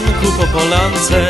Janku po polance,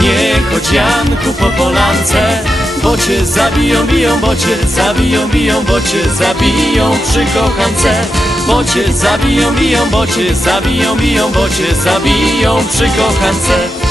nie chodź Janku po polance, bo cię zabiją, biją, bo cię zabiją, biją, bo cię zabiją przy kochance. Bo cię zabiją, biją, bo cię zabiją, biją, bo cię zabiją przy kochance.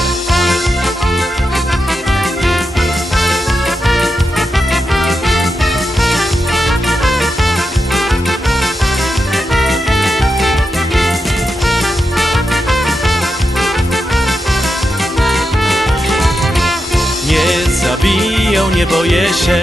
Nie boję się,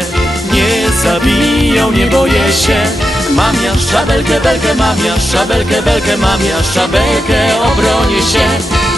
nie zabiją, nie boję się. Mam ja szabelkę, belkę, mam ja szabelkę, belkę, mam ja szabelkę, obronię się.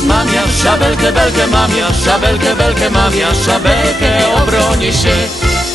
Mam ja szabelkę, belkę, mam ja szabelkę, belkę, mam ja szabelkę, obronię się.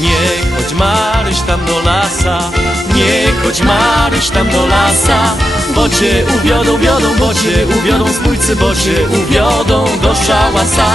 Nie chodź Maryś tam do lasa, nie chodź Maryś tam do lasa, bo cię uwiodą, wiodą, bo cię uwiodą spójcy, bo cię uwiodą do szałasa,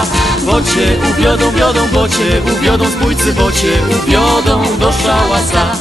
bo cię uwiodą, wiodą, bo cię uwiodą spójcy, bo cię uwiodą do szałasa.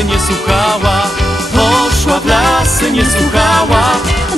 Lasy, nie słuchała, poszła w lasy, nie słuchała,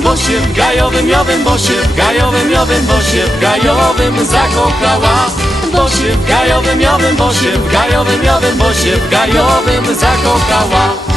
bo się w gajowym miowym, bo się w gajowym miowym, bo się w gajowym zakochała. Bo się w gajowym miowym, bo się w gajowym miowym, bo się w gajowym zakochała.